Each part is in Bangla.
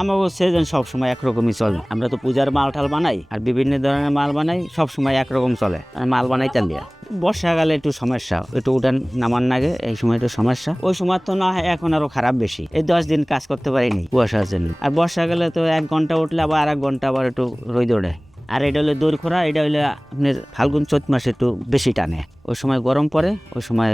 আমাকে সেজন সবসময় একরকমই চলে। আমরা তো পূজার মাল টাল বানাই আর বিভিন্ন ধরনের মাল বানাই, সবসময় একরকম চলে। মাল বানাই চালিয়ে বর্ষাকালে একটু সমস্যা, একটু উঠান নামান লাগে এই সময় একটু সমস্যা। ওই সময় তো না হয় এখন আরও খারাপ বেশি। এই দশ দিন কাজ করতে পারিনি কুয়াশার জন্য। আর বর্ষাকালে তো এক ঘণ্টা উঠলে আবার আর এক ঘণ্টা আবার একটু রোদ ওঠে। আর এটা হলো দৌড় খোরা, এটা হলে আপনার ফাল্গুন, চৈত মাসে একটু বেশি টানে। ওই সময় গরম পড়ে, ওই সময়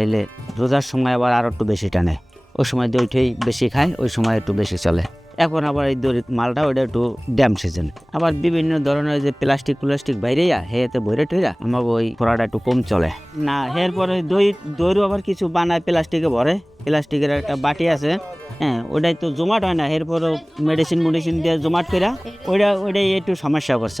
হলে রোজার সময় আবার আরও একটু বেশি টানে। ওই সময় দইটাই বেশি খায়, ওই সময় একটু বেশি চলে। এখন আবার এই দড়ি মালটা ওটা একটু ড্যাম সিজন আবার বিভিন্ন ধরনের যে প্লাস্টিক প্লাস্টিক বাইরেয়া হেতে বইরে টইরা আমাকে ওই খোরাটা একটু কম চলে। না এরপরে দই, দইরও আবার কিছু বানায় প্লাস্টিকে ভরে। প্লাস্টিকের একটা বাটি আছে হ্যাঁ ওটাই তো জমাট হয় না এরপরও মেডিসিন মেডিসিন দিয়ে জমাট করা ওইটা, ওইটাই একটু সমস্যা করছে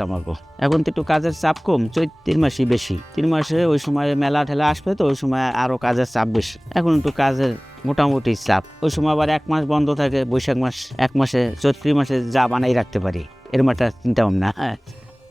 আমাকে এখন তো একটু কাজের চাপ কম, চৈত তিন মাসই বেশি। তিন মাসে ওই সময় মেলা ঠেলা আসবে তো, ওই সময় আরও কাজের চাপ বেশি। এখন একটু কাজের মোটামুটি চাপ। ওই সময় আবার এক মাস বন্ধ থাকে বৈশাখ মাস এক মাসে চৈত্রি মাসে যা বানাই রাখতে পারি। এরম একটা চিন্তা ভাবনা। হ্যাঁ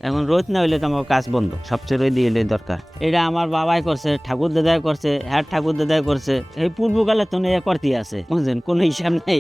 এখন রোদ না হইলে তো আমার কাজ বন্ধ। সবচেয়ে রোদ দিলে দরকার। এটা আমার বাবাই করছে ঠাকুর দাদাই করছে হ্যাঁ ঠাকুর দাদাই করছে। এই পূর্বকালে তো এ করতে আছে বুঝলেন? কোনো হিসাব নেই।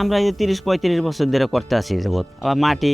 আমরা এই তিরিশ পঁয়ত্রিশ বছর ধরে করতে আছি যাবত আবার মাটি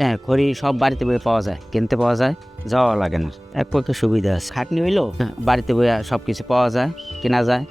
হ্যাঁ খড়ি সব বাড়িতে বয়ে পাওয়া যায় কিনতে পাওয়া যায় যাওয়া লাগে না। এক পক্ষে সুবিধা আছে। খাটনি হইলেও হ্যাঁ, বাড়িতে বইয়া সব কিছু পাওয়া যায় কেনা যায়।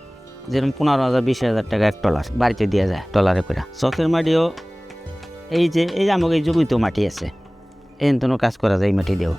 যেরকম পনেরো হাজার, বিশ হাজার টাকা এক টলার বাড়িতে দেওয়া যায় টলারে করে চকের মাটিও এই যে এই যে আমাকে এই জমিতেও মাটি আছে। এই কোনো কাজ করা যায় এই মাটি দিয়েও।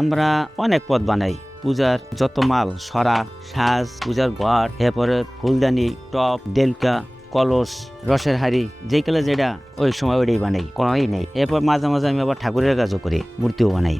আমরা অনেক পদ বানাই। পূজার যত মাল, সরা, সাজ, পূজার ঘর, এরপরে ফুলদানি, টপ, দেলকা, কলস, রসের হাড়ি যেই কালে যেটা, ওই সময় ওইটাই বানাই। কোনোই নেই। এরপর মাঝে মাঝে আমি আবার ঠাকুরের কাজও করি, মূর্তিও বানাই।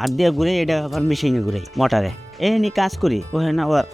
আর দিয়ে ঘুরে এটা আবার মেশিনে ঘুরে মোটরে। এই নিয়ে কাজ করি, ওখানে আবার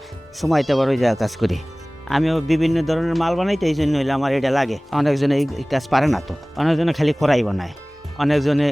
সময়তে আবার ওই জায়গায় কাজ করি। আমিও বিভিন্ন ধরনের মাল বানাই, তো এই জন্য হইলে আমার এটা লাগে। অনেকজনে এই এই কাজ পারে না তো। অনেকজনে খালি খোরাই বানায়, অনেকজনে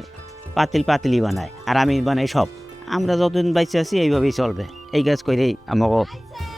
পাতিল পাতিলি বানায়, আর আমি বানাই সব। আমরা যতদিন বাইচে আছি, এইভাবেই চলবে। এই কাজ করেই আমাকে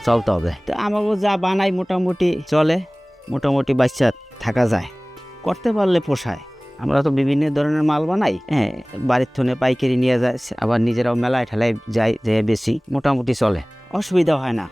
চলতে হবে। তো আমাকে যা বানাই মোটামুটি চলে, মোটামুটি বাচ্চা থাকা যায়। করতে পারলে পোষায়। আমরা তো বিভিন্ন ধরনের মাল বানাই। হ্যাঁ বাড়ির থনে পাইকারি নিয়ে যায় আবার নিজেরাও মেলায় ঠেলায় যাই যে বেশি, মোটামুটি চলে। অসুবিধা হয় না।